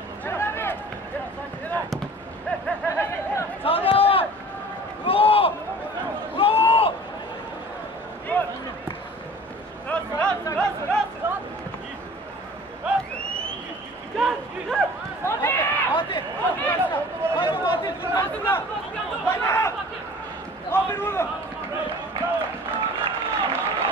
Yeah.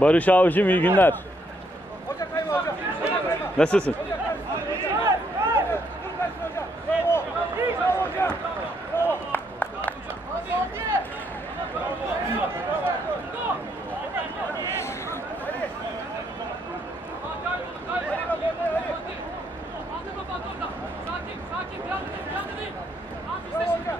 Barış Avcım iyi günler. Nasılsın?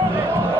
Yeah.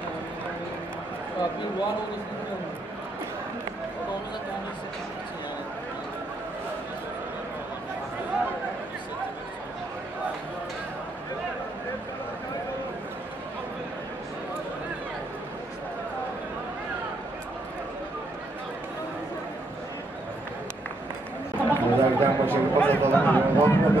Güzelden başarılı pas atalım. Olmadı.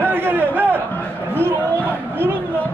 Ver geriye ver. Vur oğlum vurun lan.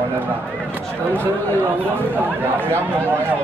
Oynarlar. Onu senin de yavrum. Ya uyanmıyor bu ayağa.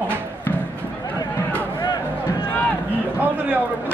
İyi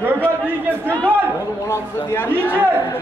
Gökhan iyi gel Gökhan. Oğlum 16'da diğer İyi gel.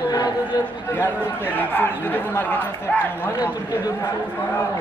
diğer grupta yüksek dedi bunlar geçen sefer. Hani Türkiye dönüşü falan var.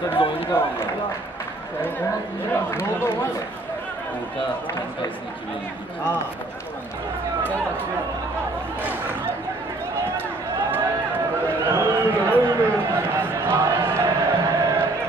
19'da biz oynadık ama. Ne oldu o maç? Orta kendi kalesine 2 yenildik. Aa.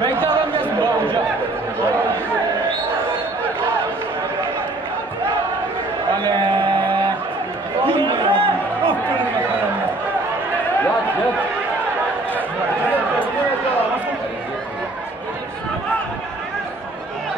Bekle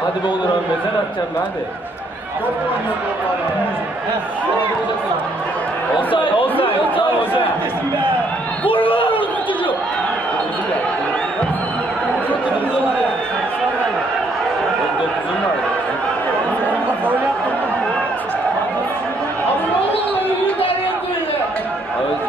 Hadi be Onur abi mezar atacağım be hadi. Olsay, olsay, olsay, olsay. Vurma lan çocuğu. Dokuzun var ya.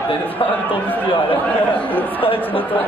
Deniz abi top istiyor hala. Saçma top.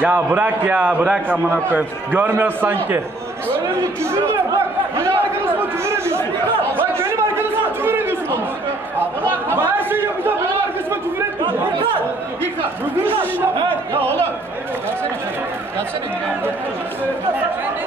Ya bırak ya bırak amına koyayım. Görmüyoruz sanki. Öyle bir küfür mü? Bak benim arkadaşıma küfür ediyorsun. Bak benim arkadaşıma küfür ediyorsun. Bak her şeyi yapacağım benim arkadaşıma küfür etmiyorsun. Yıkar. Yıkar. Yıkar. Ya oğlum. Gelsene. Gelsene. Gelsene.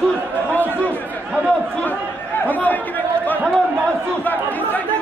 Mahsus, mahsus. Tamam, sus. Tamam, tamam, mahsus.